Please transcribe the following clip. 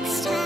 Next time.